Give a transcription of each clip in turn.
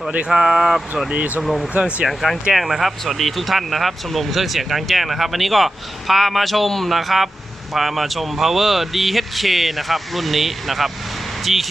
สวัสดีครับ สวัสดีชมรมเครื่องเสียงกลางแจ้งนะครับ สวัสดีทุกท่านนะครับชมรมเครื่องเสียงกลางแจ้งนะครับ วันนี้ก็พามาชมนะครับ พามาชม power DHK นะครับรุ่นนี้นะครับ GK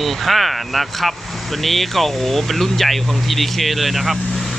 15นะครับตัวนี้ก็โอ้โหเป็นรุ่นใหญ่ของ TDK เลยนะครับ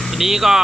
ทีนี้ก็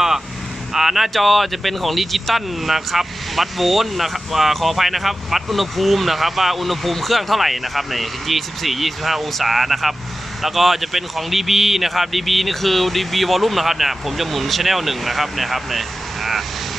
หน้าจอจะเป็นของดิจิตอลนะครับวัดโวลต์นะครับขออภัยนะครับวัดอุณหภูมินะครับว่าอุณหภูมิเครื่องเท่าไหร่นะครับใน24 25 องศานะครับ แล้วก็จะเป็นของ DB นะครับ DB นี่คือ DB volume นะครับเนี่ยผมจะหมุน channel หนึ่งนะครับเนะครับเนี่ยอ่า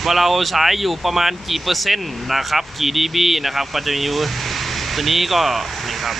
ว่าเราใช้อยู่ประมาณกี่เปอร์เซ็นต์นะครับกี่ DB นะครับก็จะมีตัวนี้ก็นี่ครับ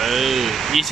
เออ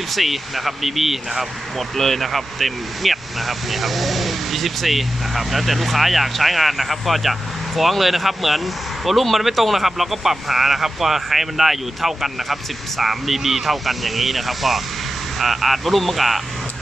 24 นะครับ DB นะครับ หมดเลยนะครับ เต็มเมียดนะครับนี่ครับ 24 นะครับ แล้วแต่ลูกค้าอยากใช้งานนะครับ ก็จะฟ้องเลยนะครับ เหมือนวอลุ่มมันไม่ตรงนะครับ เราก็ปรับหานะครับ ก็ให้มันได้อยู่เท่ากันนะครับ 13 dB เท่ากันอย่างนี้นะครับ ก็ อาจวอลุ่มมันก็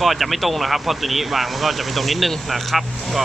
ก็จะไม่ตรงนะครับ เพราะตัวนี้วางมันก็จะไม่ตรงนิดนึงนะครับ ก็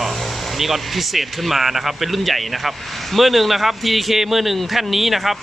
อันนี้ก็พิเศษขึ้นมานะครับ เป็นรุ่นใหญ่นะครับ เมื่อหนึ่งนะครับ TK เมื่อหนึ่งแท่นนี้นะครับ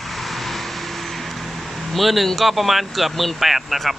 เมื่อหนึ่งก็ประมาณเกือบหมื่นแปดนะครับ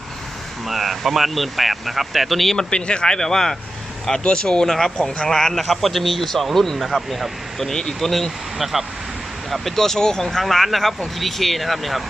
มาประมาณหมื่นแปดนะครับ แต่ตัวนี้มันเป็นคล้ายๆแบบว่าอ่าตัวโชว์นะครับของทางร้านนะครับ ก็จะมีอยู่ 2 รุ่นนะครับนี่ครับตัวนี้อีกตัวหนึ่งนะครับนะครับ เป็นตัวโชว์ของทางร้านนะครับของ TDK นะครับนี่ครับ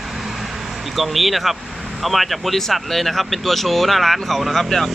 อีกกล่องนี้นะครับ เอามาจากบริษัทเลยนะครับ เป็นตัวโชว์หน้าร้านเขานะครับเดี๋ยว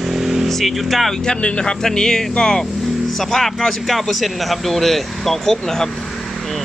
4.9 อีกแท่นหนึ่งนะครับ ท่านนี้ก็สภาพ 99%นะครับ ดูเลยกล่องครบนะครับอืม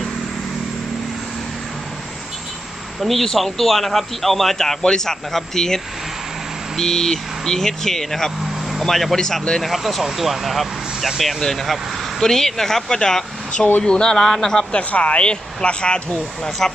มันมีอยู่ 2 ตัวนะครับ ที่เอามาจากบริษัทนะครับ TH D DHK นะครับเอามาจากบริษัทเลยนะครับทั้งสองตัวนะครับ จากแบรนด์เลยนะครับ ตัวนี้นะครับก็จะโชว์อยู่หน้าร้านนะครับ แต่ขายราคาถูกนะครับ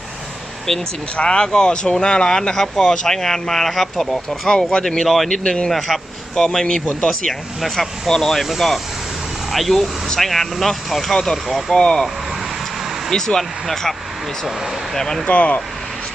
เป็นสินค้าก็โชว์หน้าร้านนะครับ ก็ใช้งานมานะครับ ถอดออกถอดเข้าก็จะมีรอยนิดนึงนะครับ ก็ไม่มีผลต่อเสียงนะครับ พอรอยมันก็อายุใช้งานมันเนาะถอดเข้าถอดออกก็มีส่วนนะครับ มีส่วน แต่มันก็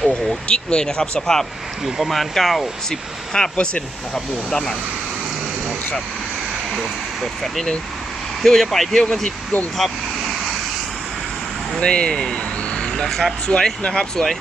โอ้โหกิ๊กเลยนะครับ สภาพอยู่ประมาณ 95%นะครับดูด้านหลังนะครับดูเปิดแฟลชนิดนึงเที่ยวจะไปเที่ยวมันทิดลมทับนี่นะครับ สวยนะครับสวย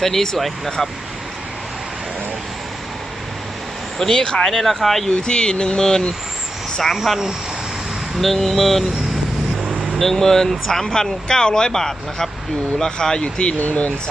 ตัวนี้สวยนะครับตัวนี้ขายในราคาอยู่ที่1 3 0 0 0 1 0 0 0 13,900บาทนะครับ อยู่ราคาอยู่ที่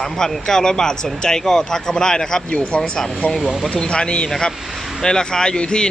13,900บาทสนใจก็ทักเข้ามาได้นะครับ อยู่คลองสามคลองหลวงปทุมธานีนะครับ ในราคาอยู่ที่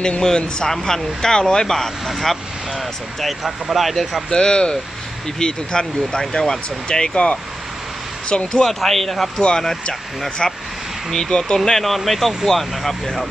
13,900บาทนะครับสนใจทักเข้ามาได้เด้อครับ เด้อพี่ๆทุกท่านอยู่ต่างจังหวัดสนใจก็ ส่งทั่วไทยนะครับ ทั่วอาณาจักรนะครับ มีตัวตนแน่นอนไม่ต้องกลัวนะครับเนี่ยครับ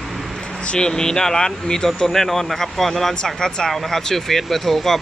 ชื่อมีหน้าร้านมีตัวตนแน่นอนนะครับก็หน้าร้านสั่งทัดซาวนะครับ ชื่อเฟซเบอร์โทรก็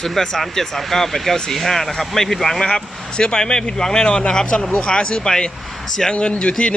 0 8 3 7 3 9 8 9 4 5 นะครับ ไม่ผิดหวังนะครับ ซื้อไปไม่ผิดหวังแน่นอนนะครับสำหรับลูกค้าซื้อไปเสียเงินอยู่ที่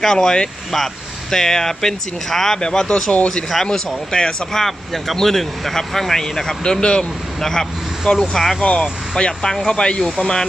13,900 บาท แต่เป็นสินค้าแบบว่าตัวโชว์สินค้ามือสองแต่สภาพอย่างกับมือหนึ่งนะครับ ข้างในนะครับเดิมๆนะครับ ก็ลูกค้าก็ประหยัดตังค์เข้าไปอยู่ประมาณ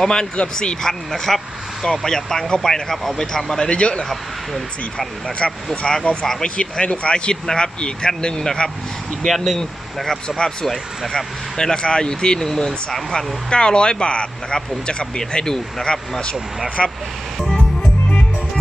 ประมาณเกือบ 4,000 นะครับ ก็ประหยัดตังค์เข้าไปนะครับ เอาไปทำอะไรได้เยอะนะครับ เงิน 4,000 นะครับ ลูกค้าก็ฝากไว้คิดให้ลูกค้าคิดนะครับ อีกแท่นหนึ่งนะครับ อีกแบรนด์หนึ่งนะครับ สภาพสวยนะครับ ในราคาอยู่ที่ 13,900 บาทนะครับ ผมจะขับเบียดให้ดูนะครับ มาชมนะครับ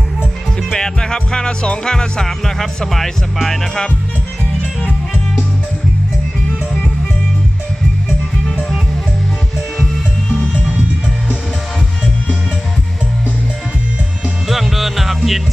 18 นะครับ ข้างละ 2 ข้างละ 3 นะครับ สบายสบายนะครับ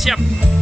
น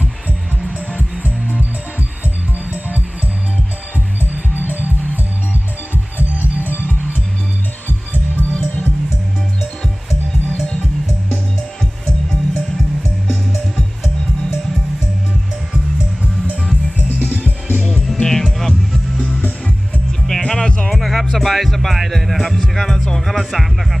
บายสบายเลยนะครับซื้ข้างละสองข้างละสามนะครับ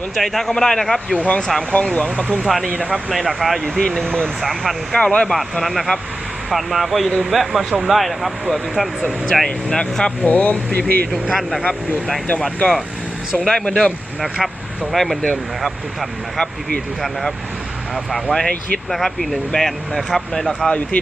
สนใจทักเข้ามาได้นะครับ อยู่คลองสามคลองหลวงปทุมธานีนะครับ ในราคาอยู่ที่ 13,900 บาทเท่านั้นนะครับ ผ่านมาก็อย่าลืมแวะมาชมได้นะครับเผื่อทุกท่านสนใจนะครับ ผมพี่ๆทุกท่านนะครับ อยู่ต่างจังหวัดก็ ส่งได้เหมือนเดิมนะครับ ส่งได้เหมือนเดิมนะครับ ทุกท่านนะครับพี่ๆทุกท่านนะครับฝากไว้ให้คิดนะครับอีกหนึ่งแบรนด์นะครับในราคาอยู่ที่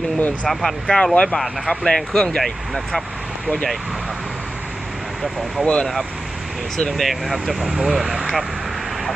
13,900 บาทนะครับแรงเครื่องใหญ่นะครับตัวใหญ่นะครับเจ้าของ power นะครับเสื้อแดงๆนะครับเจ้าของ power นะครับ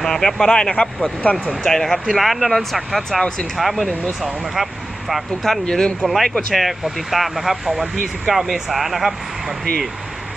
มาแวบมาได้นะครับเผื่อทุกท่านสนใจนะครับ ที่ร้านนรันศักดิ์ทัดซาวสินค้ามือหนึ่งมือสองนะครับฝากทุกท่านอย่าลืมกดไลค์กดแชร์กดติดตามนะครับของวันที่ 19 เมษายนนะครับวันที่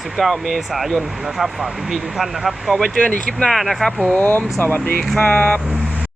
19 เมษายนนะครับ ฝากพี่ๆทุกท่านนะครับ ก็ไว้เจอกันอีกคลิปหน้านะครับผม สวัสดีครับ